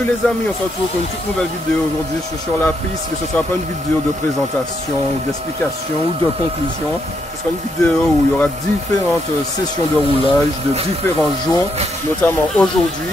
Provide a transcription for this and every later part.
Les amis, on se retrouve pour une toute nouvelle vidéo aujourd'hui. Sur la piste, mais ce ne sera pas une vidéo de présentation, d'explication ou de conclusion. Ce sera une vidéo où il y aura différentes sessions de roulage de différents jours, notamment aujourd'hui.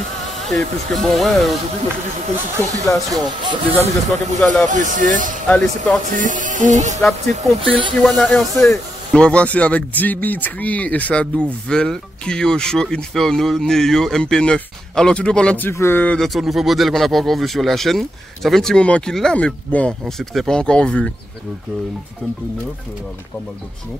Et puisque bon ouais, aujourd'hui je me suis dit je vous fais une petite compilation. Donc les amis, j'espère que vous allez apprécier. Allez, c'est parti pour la petite compile Iwana RC. Nous revoici avec Dimitri et sa nouvelle Kyosho Inferno Neo MP9. Alors, tout parle un petit peu de son nouveau modèle qu'on n'a pas encore vu sur la chaîne. Ça fait un petit moment qu'il l'a, mais bon, on s'est peut-être pas encore vu. Donc, euh, une petite MP9 euh, avec pas mal d'options.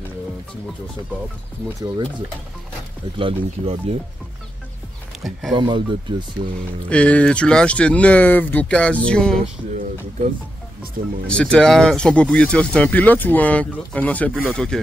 Et euh, un petit moteur sympa, un petit moteur Reds, avec la ligne qui va bien pas mal de pièces. Euh, Et tu l'as acheté neuf, d'occasion euh, C'était son propriétaire, c'était un pilote ou un, un, ancien pilote, ok.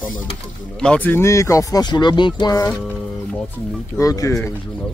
pas mal de Martinique, en France, sur le bon coin euh, Martinique, ok. régional,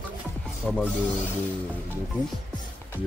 pas mal de, de, de couches. Et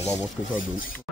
on va voir ce que ça donne.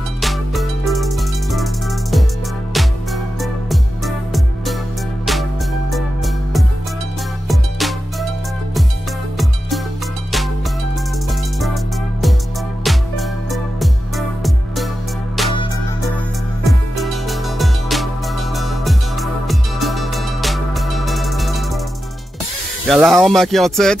Il y a la Arma qui est en tête,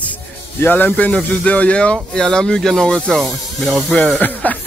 il y a l'MP9 juste derrière et il y a la Mugen en retard. Mais en vrai,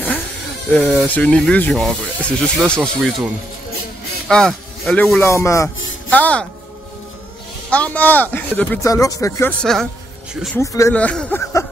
euh, c'est une illusion en vrai. C'est juste le sens où il tourne. Ah, elle est où l'Arma Ah Arma Depuis tout à l'heure, je fais que ça. Je suis soufflé là.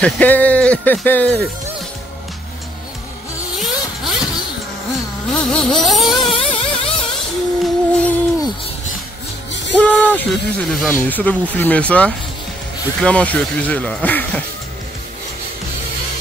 Hé hé hé Ouh je suis épuisé les amis, j'essaie de vous filmer ça. Mais clairement je suis épuisé là.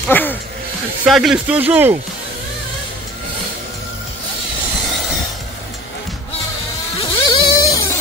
ça glisse toujours.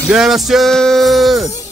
Bien monsieur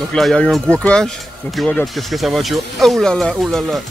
Donc là, il y a eu un gros crash. Donc regarde qu'est-ce que va tuer. Oh là là, oh là là.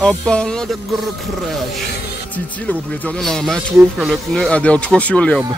En parlant de gros crash. Titi, le propriétaire de l'arma, trouve que le pneu adhère trop sur l'herbe.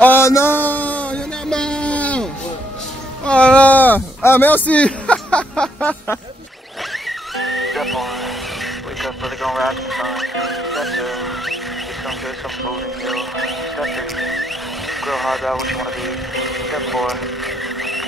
oh non, il y en a marre. Oh là. Ah merci.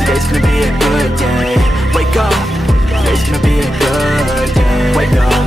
Today's gonna be a good day. Wake up. Today's gonna be a good day. Wake up.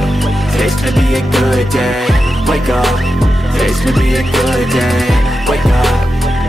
Today's gonna be a good day. Wake up. Today's gonna be a good day. Wake up.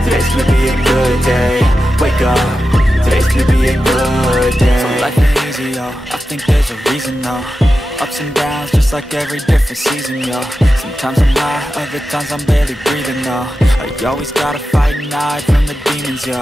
Today's gonna be a good day. Wake up. Today's gonna be a good day. So life ain't easy, y'all. I think there's a reason, though Ups and downs, just like every different season, yo. Sometimes I'm high, other times I'm barely breathing, though. I always gotta fight and hide from the demons, yo.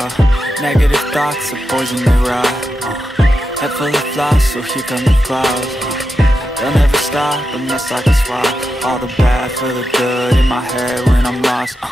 Negative thoughts are poison they ride. Uh, head full of flies, so here come the clouds. Uh, they'll never stop unless I can swap all the bad for the good in my head when I'm lost. Uh,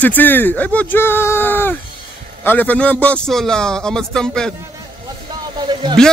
Titi, hey bon Dieu! Allez, fais-nous un beau saut là, en mode stampede. Bien!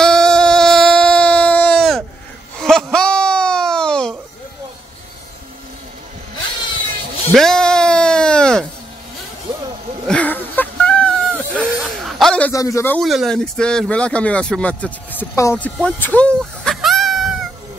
Bien! Allez les amis, je vais rouler la NXT, je mets la caméra sur ma tête, c'est pas un petit point tout!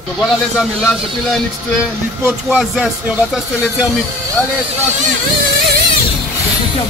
Donc voilà les amis, là j'ai pris la NXT, l'hypo 3S et on va tester les thermiques. Allez, tranquille! Oh,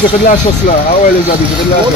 j'ai fait de la chance là. Ah ouais les amis, j'ai fait de la chance.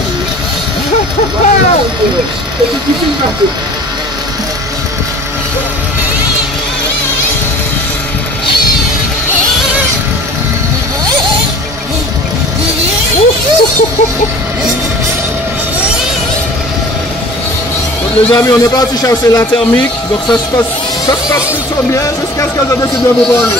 Donc, les amis, on est parti chercher la thermique. Donc ça se passe, ça se passe plutôt bien jusqu'à ce que je décide de vous parler.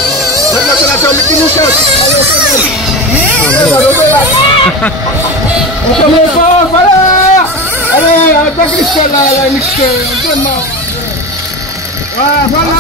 Maintenant c'est la thermique qui nous cherche. Allez, on. On pas, voilà Allez, Christelle là, la mixte. Voilà, voilà.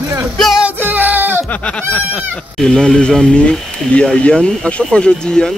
Bien, Et là, les amis, il y a Yann. À chaque fois, je dis Yann.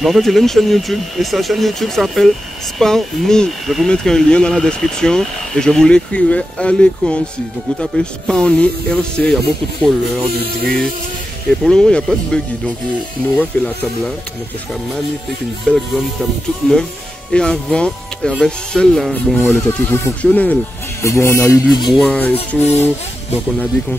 Mais en fait, il a une chaîne YouTube. Et sa chaîne YouTube s'appelle Spawny. Je vous mettrai un lien dans la description. Et je vous l'écrirai à l'écran aussi. Donc, vous tapez Spawny RC. Il y a beaucoup de couleurs, du drift. Et pour le moment, il n'y a pas de buggy. Donc, euh, il nous refait la table là. Donc, ce sera magnifique. Une belle grande table toute neuve. Et avant, y avait celle-là. Bon, elle était toujours fonctionnelle. Mais bon, on a eu du bois et tout. Donc, on a dit qu'on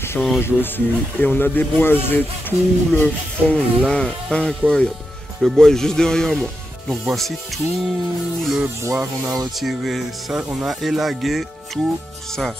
change aussi. Et on a déboisé tout le fond là. Incroyable. Le bois est juste derrière moi. Donc, voici tout le bois qu'on a retiré. Ça, on a élagué tout ça.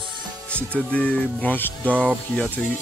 C'était des branches d'arbres qui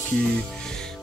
qui,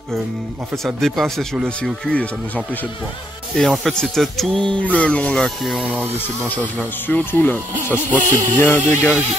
euh, en fait, ça dépassait sur le circuit et ça nous empêchait de voir. Et en fait, c'était tout le long là qu'on a enlevé ces branchages-là. Surtout là, ça se voit que c'est bien dégagé.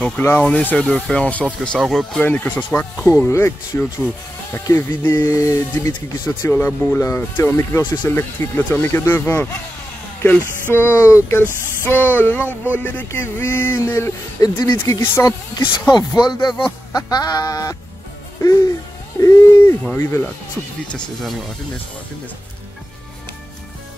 Donc là, on essaie de faire en sorte que ça reprenne et que ce soit correct surtout. Il Kevin et Dimitri qui se tirent la boule là. Thermique versus électrique. Le thermique est devant. Quel saut, quel saut, l'envolée de Kevin et, et Dimitri qui s'en- qui Ils vont arriver là, toute vitesse les amis, on va filmer ça, on va filmer ça.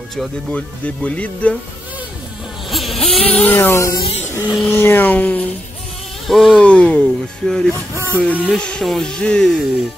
Hauteur des, bol- des bolides? Oh, monsieur, les pneus changés.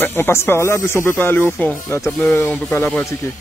Ouais, on passe par là parce qu'on peut pas aller au fond. La table, on peut pas la pratiquer.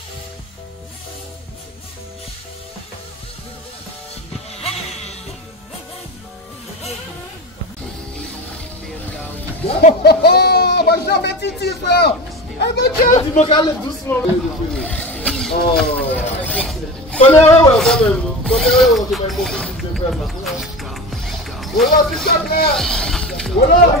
Voilà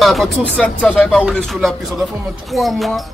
ah, pas tout ça, ça j'avais pas roulé sur la piste, ça doit faire 3 mois.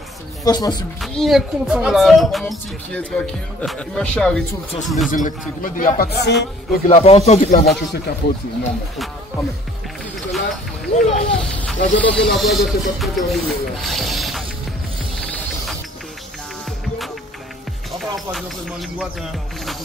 Franchement, je suis bien content là, pour mon petit qui est tranquille. Il m'a charré tout le temps sur les électriques. Il m'a dit, il n'y a pas de son, donc il n'a pas entendu que la voiture s'est capotée. Non, mais faut quand même. La la. Enfin, on passe simplement ligne droite, hein, pour le coup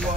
Oui.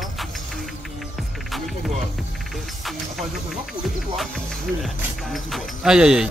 Aïe aïe aïe.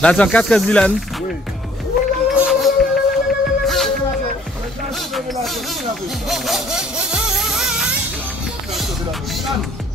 Là, t'es en 4 13 Dylan.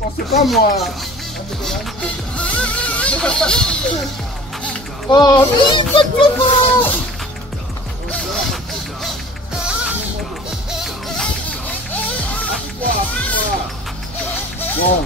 Oh, c'est pas moi. Oh, mais il trop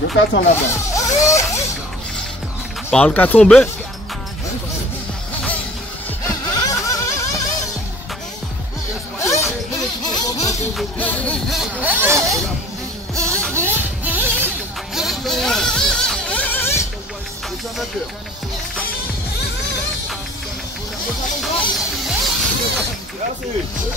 Je t'attends là-bas. Parle qu'à tomber.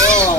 Oh,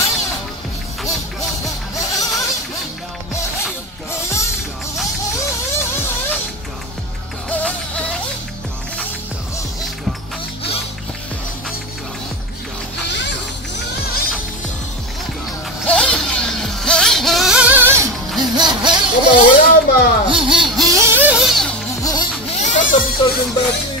Pourquoi ça vous change une batterie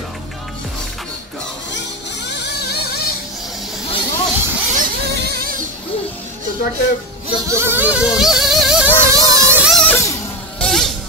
C'est toi qui as fait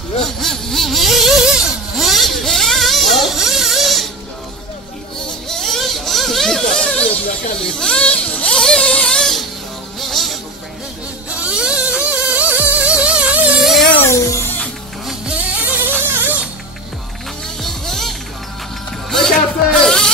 le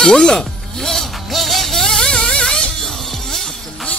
Oula.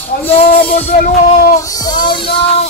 Oh non, mon Oh non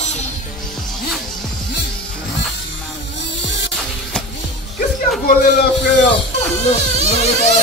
Qu'est-ce qui a volé là, frère? Non, non, il est pas là.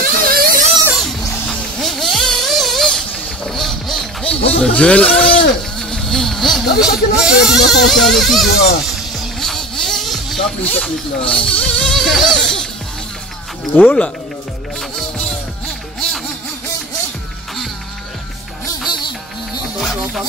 Le duel. T'as vu ça qu'il a fait pour me faire faire le tout droit T'as pris une technique là. Oula.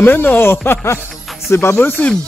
Mais non. C'est pas possible.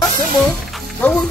Ah, c'est bon. Bah oui.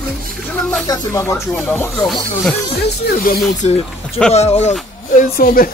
J'ai même pas cassé ma voiture en bas. Montre-leur, montre-leur. Bien sûr, je dois monter. Tu vois, regarde. Ils sont belles.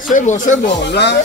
C'est bon, c'est bon. Là,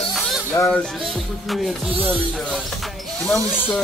là, je ne peux plus rien dire. là, lui, là. Mis seul.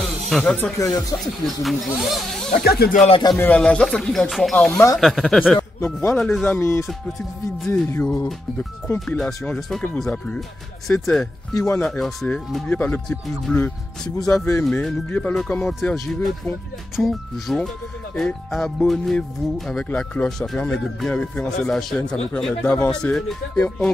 J'attends qu'il y a ça, qu'il est tout nouveau là. Il y a quelqu'un derrière la caméra là. J'attends qu'il avec son en main. Donc voilà les amis, cette petite vidéo de compilation, j'espère que vous a plu. C'était Iwana RC. N'oubliez pas le petit pouce bleu si vous avez aimé. N'oubliez pas le commentaire, j'y réponds toujours. Et abonnez-vous avec la cloche, ça permet de bien référencer la chaîne, ça nous permet d'avancer. Et on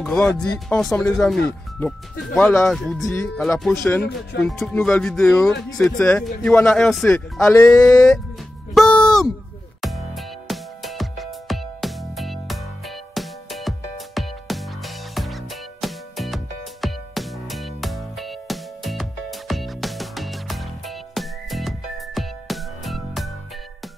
grandit ensemble les amis. Donc voilà, je vous dis à la prochaine pour une toute nouvelle vidéo. C'était Iwana RC. Allez